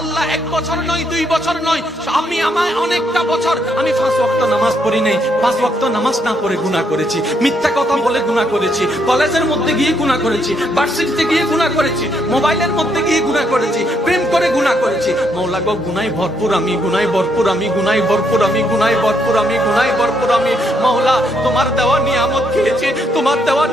আল্লাহ এক বছর নয়, দুই বছর নয়। আমি আমায় অনেকটা বছর, আমি পাঁচ ওয়াক্ত নামাজ পড়ি নাই, পাঁচ ওয়াক্ত নামাজ না পড়ে গুণা করেছি। মিথ্যা কথা বলে গুণা করেছি, কলেজের মধ্যে গিয়ে গুণা করেছি, ভার্সিটিতে গিয়ে গুণা করেছি, মোবাইলের মধ্যে গিয়ে গুণা করেছি, প্রেম করে গুনাহ করেছি। মৌলা গো গুনাই ভরপুর আমি গুনাই ভরপুর আমি গুনাই ভরপুর আমি গুনাই ভরপুর আমি গুনাই ভরপুর আমি। মৌলা, তোমার দেওয়া নিয়ামত খেয়েছি, তোমার দেওয়া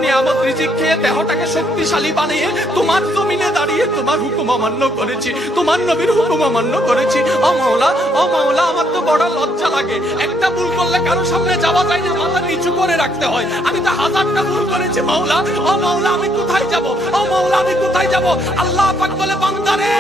নিয়ামত রিজিক খেয়ে দেহটাকে শক্তিশালী বানিয়ে তোমার জমিনে দাঁড়িয়ে তোমার হুকুম অমান্য করেছি, তোমার নবীর হুকুম অমান্য করেছি। ও মাওলা ও মাওলা আমার তো বড় লজ্জা লাগে। একটা ভুল করলে কারও সামনে যাওয়া যায় না, মাথা নিচু করে রাখতে হয়। আমি তো হাজারটা ভুল করেছি মাওলা ও মাওলা আমি কোথায় যাব? ও মাওলা আমি কোথায় যাব? আল্লাহ পাক বলে, বান্দারে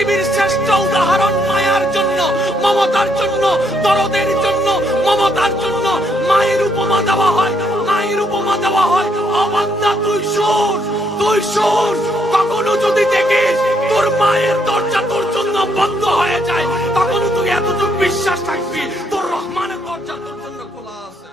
পৃথিবীর শ্রেষ্ঠ উদাহরণ মায়ার জন্য, মমতার জন্য, দরদের জন্য, মমতার জন্য মায়ের উপমা দেওয়া হয়, মায়ের উপমা দেওয়া হয়। অবান্দা, তুই সুর তুই সুর কখনো যদি দেখিস তোর মায়ের দরজা তোর জন্য বন্ধ হয়ে যায় তখন তুই এতটুকু বিশ্বাস থাকবি তোর রহমানের দরজা তোর জন্য খোলা আছে।